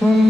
तुम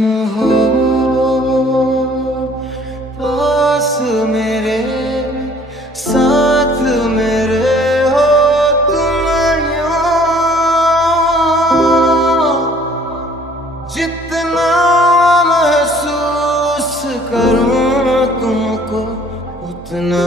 मेरे, साथ मेरे हो तुम जितना महसूस करूँ तुमको, उतना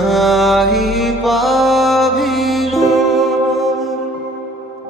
ही पा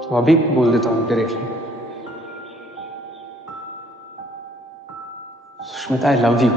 तो अभी बोल देता हूँ directly Sushmita I love you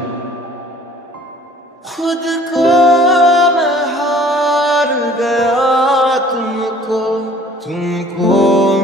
खुद को मैं हार गया तुमको तुमको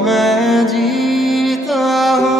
मैं जीता हूँ।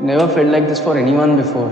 Never felt like this for anyone before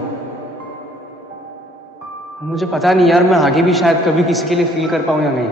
मुझे पता नहीं यार मैं आगे भी शायद कभी किसी के लिए फील कर पाऊँ या नहीं।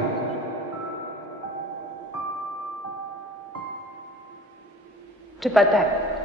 मुझे पता है।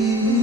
की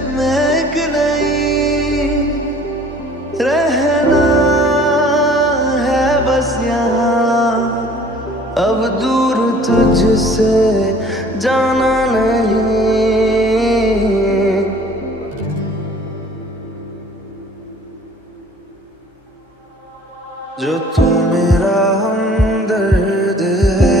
जो तू मेरा हमदर्द है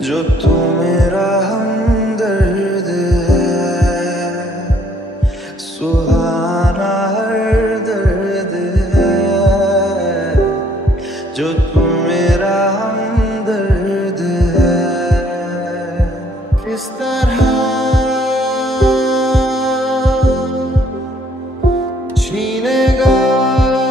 जो तू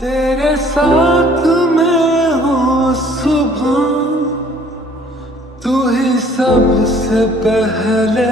तेरे साथ मैं हूँ सुबह। तू ही सबसे पहले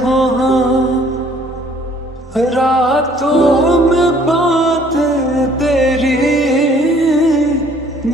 हो रातों में बातें तेरी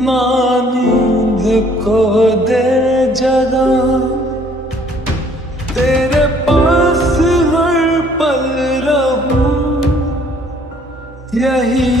माँ नींद को दे जगा तेरे पास हर पल रहूँ, यही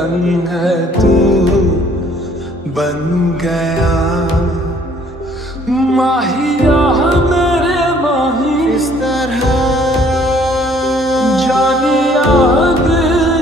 धड़कन है तू बन गया। माहिया मेरे माही। इस तरह। जानी। याद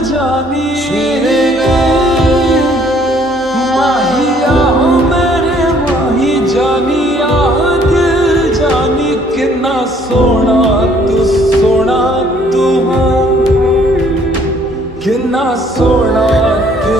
जानी माहिया मेरे माही। जानी याद जानी। कितना सोना तू सोना तू कितना सोना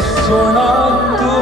सोना तू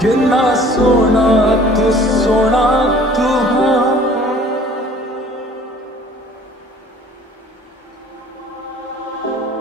किन्ना सोना तू सोना तू हाँ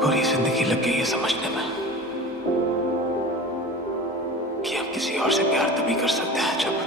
पूरी ज़िंदगी लग गई है समझने में कि हम किसी और से प्यार तभी कर सकते हैं जब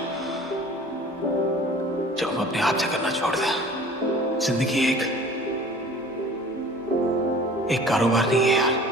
जब हम अपने आप से करना छोड़ दें। ज़िंदगी एक एक कारोबार नहीं है यार।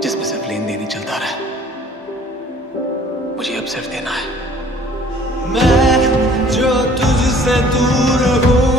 जिसमें सिर्फ़ लेन देन ही चलता रहा। मुझे अब सिर्फ़ देना है। मैं जो तुझसे दूर हूँ